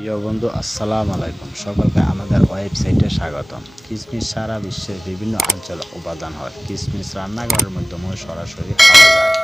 প্রিয় বন্ধু, আসসালামু আলাইকুম। সকলকে আমাদের ওয়েবসাইটে স্বাগতম। কিসমিস সারা বিশ্বের বিভিন্ন অঞ্চলে উপাদান হয়। কিসমিস রান্নাঘরের মাধ্যমেও সরাসরি খাওয়া যায়।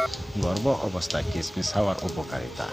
গর্ভ অবস্থায় কিসমিস হওয়ার উপকারিতা।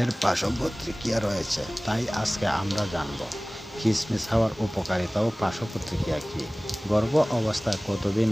এর পার্শ্বপ্রতিক্রিয়া রয়েছে? তাই আজকে আমরা জানব, কিসমিস হওয়ার উপকারিতা ও পার্শ্বপ্রতিক্রিয়া কী? গর্ভ অবস্থায় কতদিন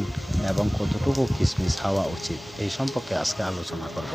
এবং কতটুকু কিসমিস হওয়া উচিত? এই সম্পর্কে আজকে আলোচনা করব।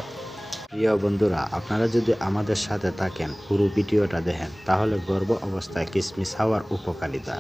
প্রিয় বন্ধুরা, আপনারা যদি আমাদের সাথে থাকেন পুরো ভিডিওটা দেখেন, তাহলে গর্ব অবস্থায় কিসমিস হওয়ার উপকারিতা।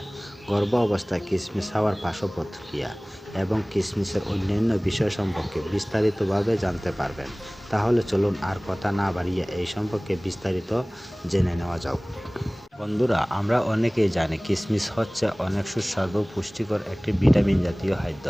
গর্ভ অবস্থায় কিসমিস হওয়ার পার্শ্বপ্রতিক্রিয়া এবং কিসমিসের অন্যান্য বিষয় সম্পর্কে বিস্তারিতভাবে জানতে পারবেন। তাহলে চলুন আর কথা না বাড়িয়ে এই সম্পর্কে বিস্তারিত জেনে নেওয়া যাক। বন্ধুরা, আমরা অনেকেই জানি কিসমিস হচ্ছে অনেক সুস্বাদু, পুষ্টিকর একটি ভিটামিন জাতীয় খাদ্য।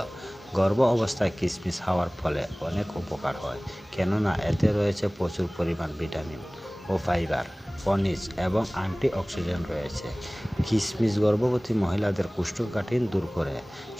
গর্ভ অবস্থায় কিসমিস খাওয়ার ফলে অনেক উপকার হয়, কেননা এতে রয়েছে প্রচুর পরিমাণ ভিটামিন ও ফাইবার, খনিজ এবং অ্যান্টি অক্সিডেন্ট রয়েছে। কিসমিস গর্ভবতী মহিলাদের কোষ্ঠকাঠিন্য দূর করে,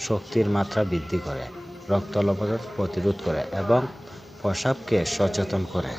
শক্তির মাত্রা বৃদ্ধি করে রক্তলপত প্রতিরোধ করে এবং প্রসাবকে সচেতন করে।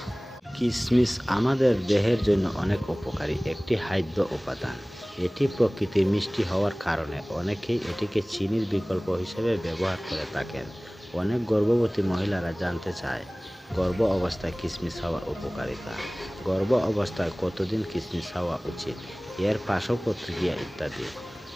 কিসমিস আমাদের দেহের জন্য অনেক উপকারী, একটি খাদ্য উপাদান। এটি প্রকৃতির মিষ্টি হওয়ার কারণে অনেকেই এটিকে চিনির বিকল্প হিসেবে ব্যবহার করে থাকেন। অনেক গর্ভবতী মহিলারা জানতে চায়, গর্ভ অবস্থায় কিসমিস হওয়ার উপকারিতা। গর্ভ অবস্থায় কতদিন কিসমিস হওয়া উচিত, এর পার্শ্ব প্রতিক্রিয়া ইত্যাদি।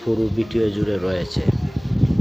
পুরো ভিডিও জুড়ে রয়েছে।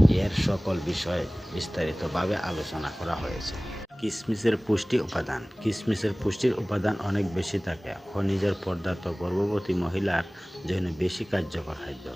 এর সকল বিষয়ে বিস্তারিতভাবে আলোচনা করা হয়েছে। কিসমিসের পুষ্টি উপাদান। কিসমিসের পুষ্টির উপাদান অনেক বেশি থাকে। খনিজের পদার্থ গর্ভবতী মহিলার জন্য বেশি কার্যকর খাদ্য।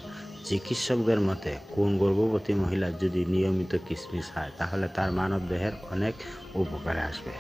চিকিৎসকদের মতে, কোন গর্ভবতী মহিলা যদি নিয়মিত কিসমিস খায় তাহলে তার মানব দেহের অনেক উপকারে আসবে।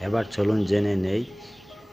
এবার চলুন জেনে নেই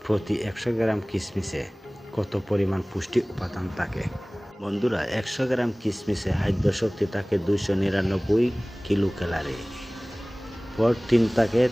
প্রতি একশো গ্রাম কিসমিসে কত পরিমাণ পুষ্টি উপাদান থাকে। বন্ধুরা, একশো গ্রাম কিসমিসে খাদ্য শক্তি থাকে দুইশো নিরানব্বই কিলো ক্যালারি প্রোটিন থাকে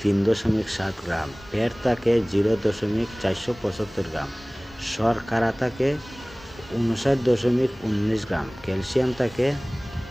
তিন দশমিক সাত গ্রাম। ফ্যাট থাকে জিরো দশমিক চারশো পঁচাত্তর গ্রাম। শর্করা থাকে উনষাট দশমিক উনিশ গ্রাম। ক্যালসিয়াম থাকে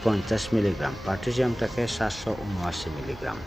পঞ্চাশ মিলিগ্রাম। পটাশিয়াম থাকে সাতশো উনআশি মিলিগ্রাম।